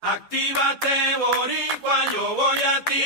Actívate, boricua, yo voy a ti.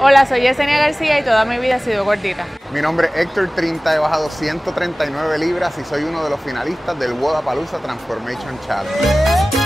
Hola, soy Yesenia García y toda mi vida ha sido gordita. Mi nombre es Héctor Trinta, he bajado 139 libras y soy uno de los finalistas del Wodapalooza Transformation Challenge.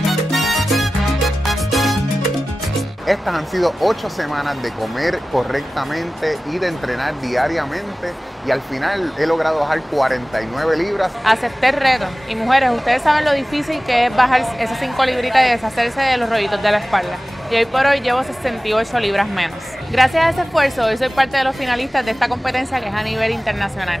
Estas han sido ocho semanas de comer correctamente y de entrenar diariamente y al final he logrado bajar 49 libras. Acepté el reto. Y mujeres, ustedes saben lo difícil que es bajar esas 5 libritas y deshacerse de los rollitos de la espalda. Y hoy por hoy llevo 68 libras menos. Gracias a ese esfuerzo, hoy soy parte de los finalistas de esta competencia que es a nivel internacional.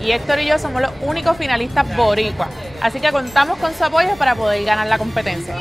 Y Héctor y yo somos los únicos finalistas boricua. Así que contamos con su apoyo para poder ganar la competencia.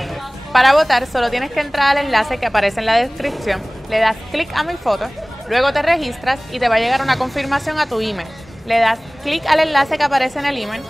Para votar solo tienes que entrar al enlace que aparece en la descripción, le das clic a mi foto, luego te registras y te va a llegar una confirmación a tu email. Le das clic al enlace que aparece en el email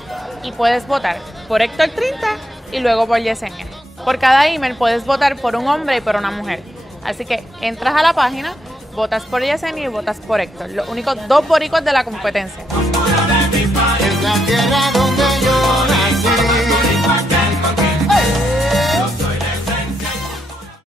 y puedes votar por Héctor 30 y luego por Yesenia. Por cada email puedes votar por un hombre y por una mujer. Así que entras a la página, votas por Yesenia y votas por Héctor, los únicos dos boricos de la competencia.